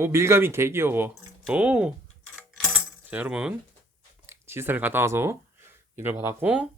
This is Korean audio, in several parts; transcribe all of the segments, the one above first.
오 밀감이 개 귀여워. 오. 자 여러분 지스타를 갔다 와서 이걸 받았고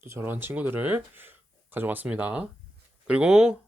또 저런 친구들을 가져왔습니다. 그리고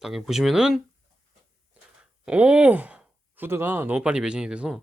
딱 여기 보시면은 오 후드가 너무 빨리 매진이 돼서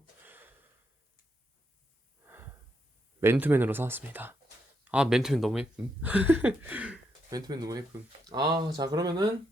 맨투맨으로 사왔습니다. 아 맨투맨 너무 예쁨. 맨투맨 너무 예쁨. 아 자 그러면은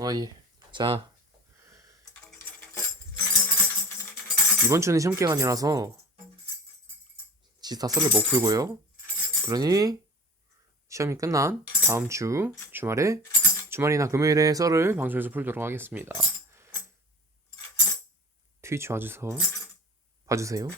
아 예. 자 이번 주는 시험 기간이라서 지스타 썰을 못 풀고요. 그러니 시험이 끝난 다음 주 주말에 주말이나 금요일에 썰을 방송에서 풀도록 하겠습니다. 트위치 와주서 봐주세요.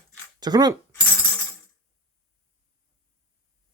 자 그럼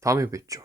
다음에 뵙죠.